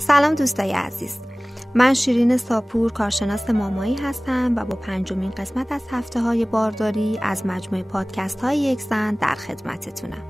سلام دوستای عزیز. من شیرین ساپور کارشناس مامایی هستم و با پنجمین قسمت از هفته های بارداری از مجموعه پادکست های یک زن در خدمتتونم.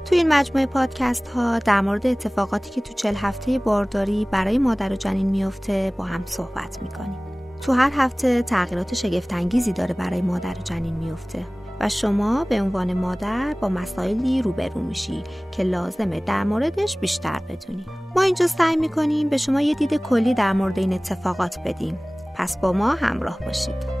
تو این مجموعه پادکست ها در مورد اتفاقاتی که تو چل هفته بارداری برای مادر و جنین میفته با هم صحبت می‌کنیم. تو هر هفته تغییرات شگفتانگیزی داره برای مادر و جنین میفته و شما به عنوان مادر با مسائلی روبرو میشی که لازمه در موردش بیشتر بدونی. ما اینجا سعی می‌کنیم به شما یه دید کلی در مورد این اتفاقات بدیم. پس با ما همراه باشید.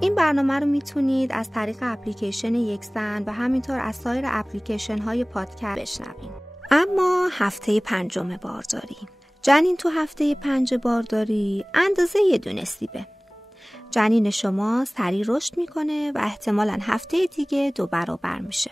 این برنامه رو می‌تونید از طریق اپلیکیشن یک زن و همینطور از سایر اپلیکیشن های پادکست بشنوید. اما هفته پنجم بارداری. جنین تو هفته پنج بارداری اندازه یه دونه سیبه. جنین شما سریع رشد می‌کنه و احتمالا هفته دیگه دو برابر میشه.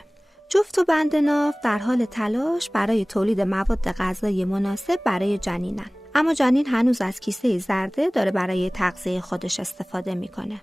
جفت و بند ناف در حال تلاش برای تولید مواد غذایی مناسب برای جنینن. اما جنین هنوز از کیسه زرده داره برای تغذیه خودش استفاده می‌کنه.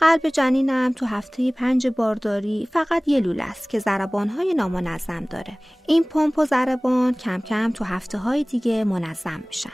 قلب جنینم تو هفته پنج بارداری فقط یه لوله است که ضربانهای نامنظم داره. این پمپ و ضربان کم کم تو هفته های دیگه منظم میشن.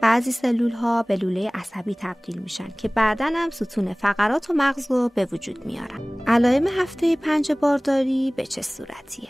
بعضی سلول ها به لوله عصبی تبدیل میشن که بعدا هم ستون فقرات و مغز رو به وجود میارن. علائم هفته پنج بارداری به چه صورتیه؟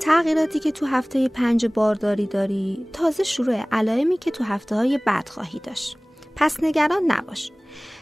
تغییراتی که تو هفته پنج بارداری داری تازه شروع علائمی که تو هفته های بعد خواهی داشت. پس نگران نباش.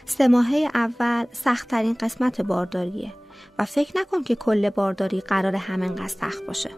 سه ماهه اول سختترین قسمت بارداریه و فکر نکن که کل بارداری قرار همینقدر سخت باشه.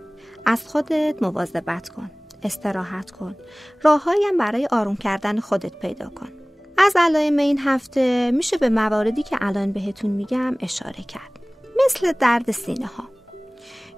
از خودت مواظبت کن استراحت کن. راههایم برای آروم کردن خودت پیدا کن. از علائم این هفته میشه به مواردی که الان بهتون میگم اشاره کرد. مثل درد سینه ها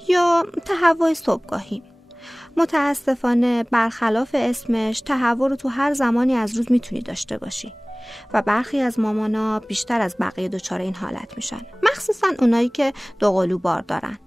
یا تهوع صبحگاهی. متاسفانه برخلاف اسمش تهوع رو تو هر زمانی از روز می‌تونی داشته باشی. و برخی از مامانا بیشتر از بقیه دچار این حالت میشن. مخصوصا اونایی که دوقلو بار دارن.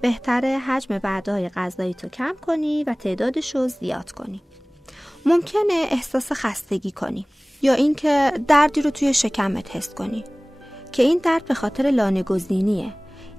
بهتره حجم وعده غذایی تو کم کنی و تعدادش رو زیاد کنی. ممکنه احساس خستگی کنی یا اینکه دردی رو توی شکمت حس کنی. که این درد به خاطر لانه گزینیه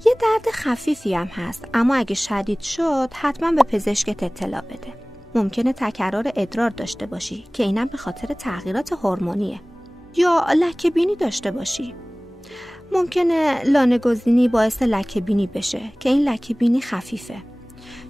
یه درد خفیفی هم هست اما اگه شدید شد حتما به پزشکت اطلاع بده. ممکنه تکرار ادرار داشته باشی که اینم به خاطر تغییرات هورمونیه. یا لکه بینی داشته باشی. ممکنه لانه گزینی باعث لکه بینی بشه که این لکه بینی خفیفه.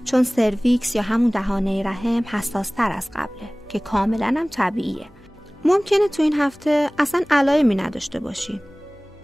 چون سرویکس یا همون دهانه رحم حساس تر از قبله که کاملا هم طبیعیه. ممکنه تو این هفته اصلا علائمی نداشته باشی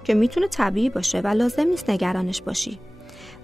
که می‌تونه طبیعی باشه و لازم نیست نگرانش باشی.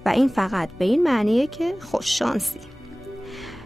و این فقط به این معنیه که خوش شانسی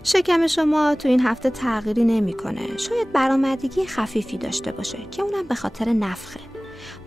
شکم شما تو این هفته تغییری نمی‌کنه. شاید برآمدگی خفیفی داشته باشه که اونم به خاطر نفخه.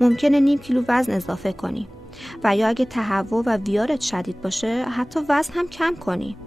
ممکنه نیم کیلو وزن اضافه کنی و یا اگه تهوع و ویارت شدید باشه حتی وزن هم کم کنی.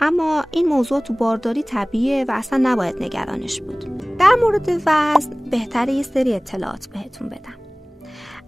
اما این موضوع تو بارداری طبیعیه و اصلا نباید نگرانش بود. در مورد وزن بهتره یه سری اطلاعات بهتون بدم.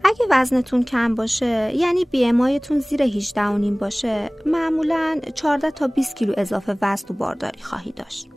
اگه وزنتون کم باشه یعنی بی امایتون زیر 18 و باشه معمولا 14 تا 20 کیلو اضافه وزن تو بارداری خواهی داشت.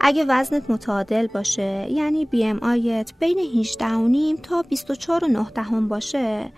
اگه وزنت متعادل باشه یعنی بی ام آیت بین 18 و نیم تا 24 و 9 دهم باشه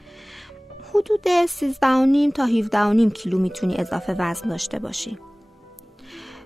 حدود 13 و نیم تا 17 و نیم کیلو می‌تونی اضافه وزن داشته باشی.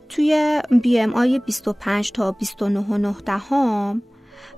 توی بی ام آی 25 تا 29 و 9 دهم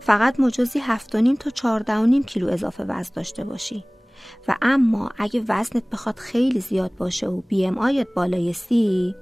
فقط مجازی 7.5 تا 14.5 کیلو اضافه وزن داشته باشی. و اما اگه وزنت بخواد خیلی زیاد باشه و BMI ت بالای سی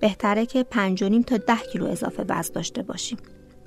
بهتره که 5.5 تا 10 کیلو اضافه وزن داشته باشی.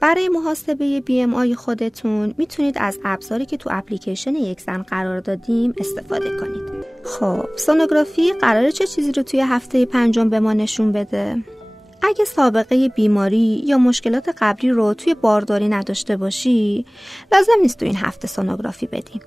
برای محاسبه BMI خودتون می‌تونید از ابزاری که تو اپلیکیشن یک زن قرار دادیم استفاده کنید. خب سونوگرافی قراره چه چیزی رو توی هفته پنجم به ما نشون بده؟ اگه سابقه بیماری یا مشکلات قبلی رو توی بارداری نداشته باشی لازم نیست تو این هفته سونوگرافی بدیم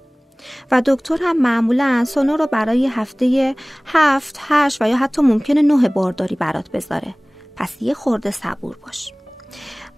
و دکتر هم معمولا سونو رو برای هفته هفت، هشت و یا حتی ممکنه نه بارداری برات بذاره. پس یه خورده صبور باش.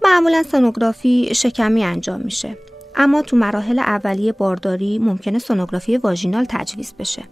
معمولا سونوگرافی شکمی انجام میشه. اما تو مراحل اولیه بارداری ممکنه سونوگرافی واژینال تجویز بشه.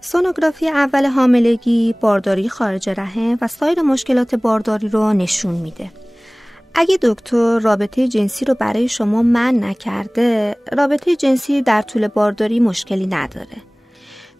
سونوگرافی اول حاملگی، بارداری خارج رحم و سایر مشکلات بارداری رو نشون میده. اگه دکتر رابطه جنسی رو برای شما من نکرده رابطه جنسی در طول بارداری مشکلی نداره.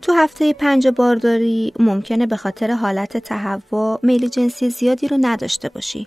تو هفته پنج بارداری ممکنه به خاطر حالت تهوع میل جنسی زیادی رو نداشته باشی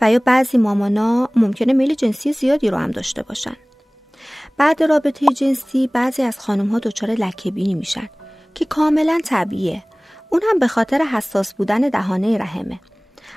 و یا بعضی مامانا ممکنه میل جنسی زیادی رو هم داشته باشن. بعد رابطه جنسی بعضی از خانم ها دچار لکه بینی میشن. که کاملا طبیعیه اون هم به خاطر حساس بودن دهانه رحمه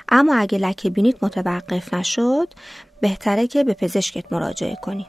اما اگه لکه بینیت متوقف نشد بهتره که به پزشکت مراجعه کنی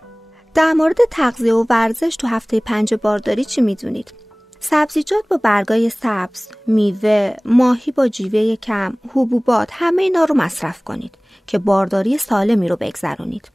در مورد تغذیه و ورزش تو هفته پنج بارداری چی می‌دونید؟ سبزیجات با برگای سبز، میوه، ماهی با جیوه کم، حبوبات همه اینا رو مصرف کنید که بارداری سالمی رو بگذرونید.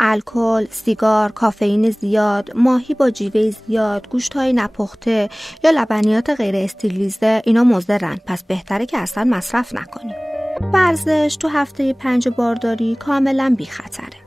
الکل، سیگار، کافئین زیاد، ماهی با جیوه زیاد، گوشت های نپخته یا لبنیات غیر استریلیزه اینا مضرن پس بهتره که اصلا مصرف نکنیم. ورزش تو هفته پنج بارداری کاملا بی خطره.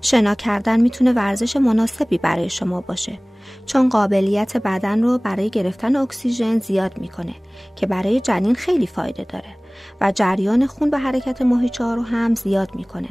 شنا کردن می‌تونه ورزش مناسبی برای شما باشه چون قابلیت بدن رو برای گرفتن اکسیژن زیاد می‌کنه که برای جنین خیلی فایده داره و جریان خون به حرکت ماهیچه رو هم زیاد می‌کنه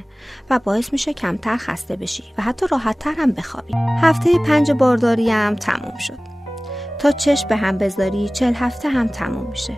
و باعث میشه کمتر خسته بشی و حتی راحتتر هم بخوابی. هفته پنج بارداری هم تموم شد. تا چشم به هم بذاری چل هفته هم تموم میشه.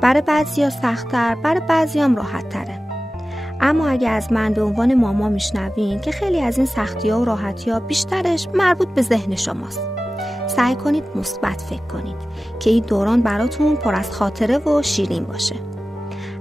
برای بعضی ها سختتر برای بعضی هم راحت تره اما اگه از من به عنوان ماما میشنوین که خیلی از این سختی ها و راحتی ها بیشترش مربوط به ذهن شماست سعی کنید مثبت فکر کنید که این دوران براتون پر از خاطره و شیرین باشه.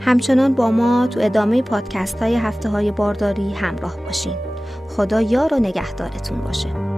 همچنان با ما تو ادامه پادکست های هفته های بارداری همراه باشین. خدا یار و نگهدارتون باشه.